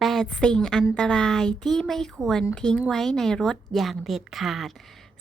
8 สิ่งอันตรายที่ไม่ควรทิ้งไว้ในรถอย่างเด็ดขาด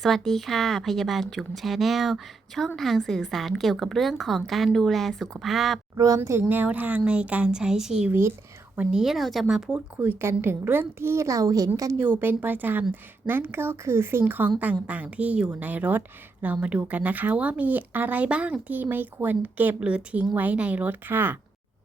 สวัสดีค่ะ พยาบาลจุ๋มแชนแนล ช่องทางสื่อสารเกี่ยวกับเรื่องของการดูแลสุขภาพ รวมถึงแนวทางในการใช้ชีวิต วันนี้เราจะมาพูดคุยกันถึงเรื่องที่เราเห็นกันอยู่เป็นประจำ นั่นก็คือสิ่งของต่างๆ ที่อยู่ในรถ เรามาดูกันนะคะว่ามีอะไรบ้างที่ไม่ควรเก็บหรือทิ้งไว้ในรถค่ะ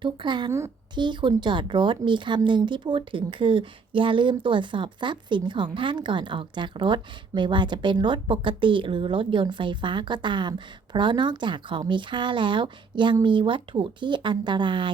ทุกครั้งที่คุณจอดรถมีคำหนึ่งที่พูดถึงคือ อย่าลืมตรวจสอบทรัพย์สินของท่านก่อนออกจากรถ ไม่ว่าจะเป็นรถปกติหรือรถยนต์ไฟฟ้าก็ตาม เพราะนอกจากของมีค่าแล้ว ยังมีวัตถุที่อันตราย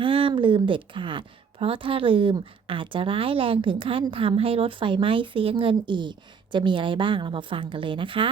ห้ามลืมเด็ดขาด เพราะถ้าลืมอาจจะร้ายแรงถึงขั้นทำให้รถไฟไหม้เสียเงินอีก จะมีอะไรบ้างเรามาฟังกันเลยนะคะ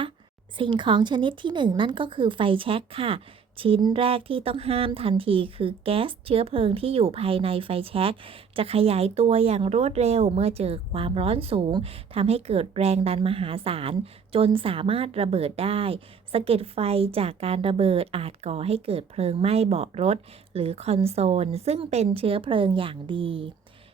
สิ่งของชนิดที่หนึ่งนั่นก็คือไฟแช็กค่ะ ชิ้นแรกที่ต้องห้ามทันทีคือแก๊สเชื้อเพลิงที่อยู่ภายในไฟแช็ก จะขยายตัวอย่างรวดเร็วเมื่อเจอความร้อนสูงทำให้เกิดแรงดันมหาศาล จนสามารถระเบิดได้สะเก็ดไฟจากการระเบิดอาจก่อให้เกิดเพลิงไหม้เบาะรถ หรือคอนโซล ซึ่งเป็นเชื้อเพลิงอย่างดี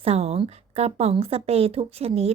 2. กระป๋องสเปรย์ทุกชนิด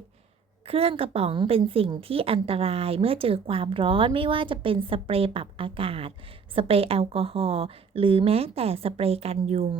เครื่องกระป๋องเป็นสิ่งที่อันตรายเมื่อเจอความร้อนไม่ว่าจะเป็นสเปรย์ปรับอากาศ สเปรย์แอลกอฮอล์หรือแม้แต่สเปรย์กันยุง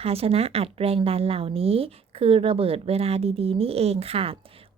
ภาชนะอัดแรงดันเหล่านี้ คือระเบิดเวลาดีๆ นี่เองค่ะ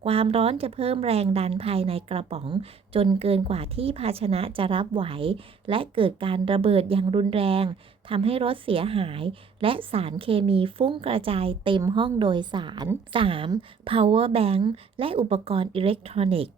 ความร้อนจะเพิ่มแรงดันภายในกระป๋อง จนเกินกว่าที่ภาชนะจะรับไหว และเกิดการระเบิดอย่างรุนแรงทำให้รถเสียหาย และสารเคมีฟุ้งกระจายเต็มห้องโดยสาร 3. power bank และอุปกรณ์อิเล็กทรอนิกส์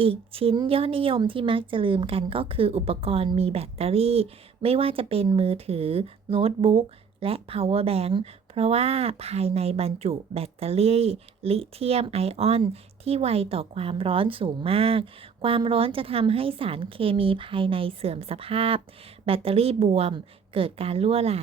อีกชิ้นยอดนิยมที่มักจะลืมกันก็คืออุปกรณ์มีแบตเตอรี่ ไม่ว่าจะเป็นมือถือ โน้ตบุ๊ก และ power bank เพราะว่าภายในบรรจุแบตเตอรี่ ลิเธียมไอออน ที่ไวต่อความร้อนสูงมาก ความร้อนจะทำให้สารเคมีภายในเสื่อมสภาพ แบตเตอรี่บวม เกิดการรั่วไหล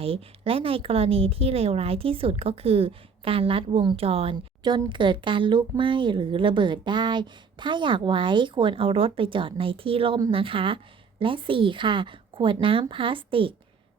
และในกรณีที่เลวร้ายที่สุดก็คือ การลัดวงจร จนเกิดการลุกไหม้หรือระเบิดได้ ถ้าอยากไว้ควรเอารถไปจอดในที่ร่มนะคะ และ 4 ค่ะ ขวดน้ำพลาสติก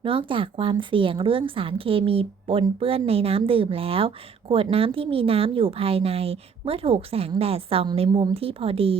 นอกจากความเสี่ยงเรื่องสารเคมีปนเปื้อนในน้ำดื่มแล้ว ขวดน้ำที่มีน้ำอยู่ภายใน เมื่อถูกแสงแดดส่องในมุมที่พอดี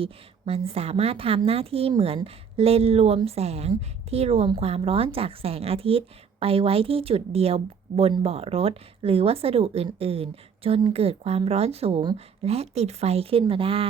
มันสามารถทำหน้าที่เหมือนเลนรวมแสงที่รวมความร้อนจากแสงอาทิตย์ ไปไว้ที่จุดเดียวบนเบาะรถ หรือวัสดุอื่น ๆ จนเกิดความร้อนสูง และติดไฟขึ้นมาได้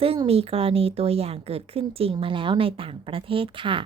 ซึ่งมีกรณีตัวอย่างเกิดขึ้นจริงมาแล้วในต่างประเทศค่ะ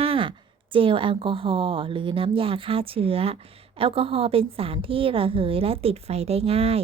5. เจลแอลกอฮอล์หรือน้ำยาฆ่าเชื้อ แอลกอฮอล์เป็นสารที่ระเหยและติดไฟได้ง่าย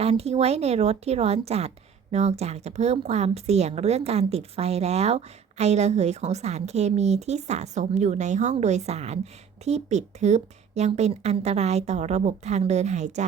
การทิ้งไว้ในรถที่ร้อนจัด นอกจากจะเพิ่มความเสี่ยงเรื่องการติดไฟแล้ว ไอระเหยของสารเคมีที่สะสมอยู่ในห้องโดยสารที่ปิดทึบ ยังเป็นอันตรายต่อระบบทางเดินหายใจ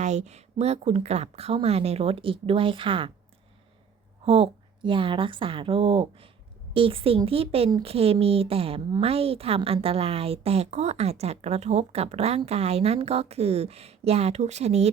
เมื่อคุณกลับเข้ามาในรถอีกด้วยค่ะ 6. ยารักษาโรค อีกสิ่งที่เป็นเคมีแต่ไม่ทำอันตราย แต่ก็อาจจะกระทบกับร่างกายนั่นก็คือ ยาทุกชนิด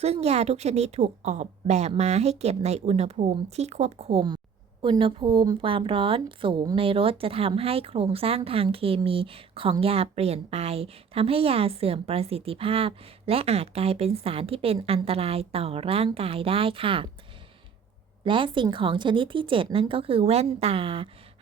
ซึ่งยาทุกชนิดถูกออกแบบมาให้เก็บในอุณหภูมิที่ควบคุม อุณหภูมิความร้อนสูงในรถจะทำให้โครงสร้างทางเคมีของยาเปลี่ยนไปทำให้ยาเสื่อมประสิทธิภาพ และอาจกลายเป็นสารที่เป็นอันตรายต่อร่างกายได้ค่ะ และสิ่งของชนิดที่ 7 นั่นก็คือแว่นตา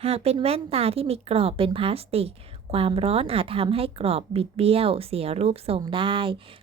หากเป็นแว่นตาที่มีกรอบเป็นพลาสติก ความร้อนอาจทำให้กรอบบิดเบี้ยว เสียรูปทรงได้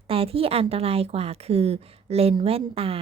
แต่ที่อันตรายกว่าคือ เลนส์แว่นตา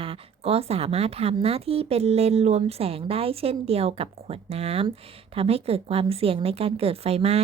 ก็สามารถทำหน้าที่เป็นเลนส์รวมแสงได้เช่นเดียวกับขวดน้ำทำให้เกิดความเสี่ยงในการเกิดไฟไหม้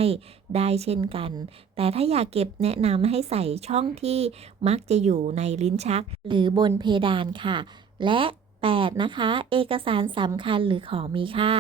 ได้เช่นกัน แต่ถ้าอยากเก็บแนะนำให้ใส่ช่องที่มักจะอยู่ในลิ้นชัก หรือบนเพดานค่ะ และ 8. นะคะ เอกสารสำคัญหรือของมีค่า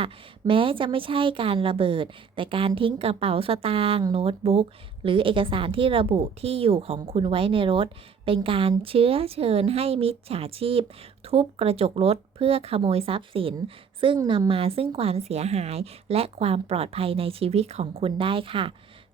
แม้จะไม่ใช่การระเบิด แต่การทิ้งกระเป๋าสตางค์โน้ตบุ๊ก หรือเอกสารที่ระบุที่อยู่ของคุณไว้ในรถ เป็นการเชื้อเชิญให้มิจฉาชีพ ทุบกระจกรถเพื่อขโมยทรัพย์สิน ซึ่งนำมาซึ่งความเสียหาย และความปลอดภัยในชีวิตของคุณได้ค่ะ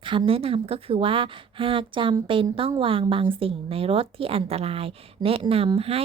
คำแนะนำก็คือว่า หากจำเป็นต้องวางบางสิ่งในรถที่อันตราย แนะนำให้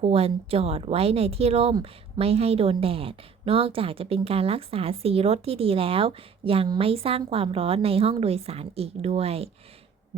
ควรจอดไว้ในที่ร่ม ไม่ให้โดนแดด นอกจากจะเป็นการรักษาสีรถที่ดีแล้ว ยังไม่สร้างความร้อนในห้องโดยสารอีกด้วย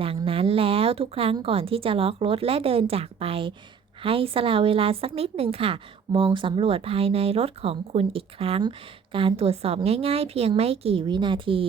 ดังนั้นแล้วทุกครั้งก่อนที่จะล็อกรถและเดินจากไป ให้สละเวลาสักนิดหนึ่งค่ะ มองสำรวจภายในรถของคุณอีกครั้ง การตรวจสอบง่ายๆ เพียงไม่กี่วินาที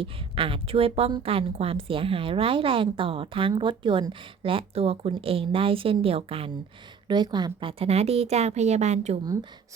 อาจช่วยป้องกันความเสียหายร้ายแรงต่อทั้งรถยนต์ และตัวคุณเองได้เช่นเดียวกัน ด้วยความปรารถนาดีจากพยาบาลจุ๋ม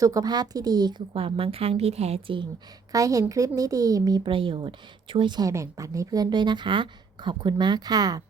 สุขภาพที่ดีคือความมั่งคั่งที่แท้จริง ใครเห็นคลิปนี้ดีมีประโยชน์ ช่วยแชร์แบ่งปันให้เพื่อนด้วยนะคะ ขอบคุณมากค่ะ